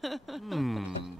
hmm.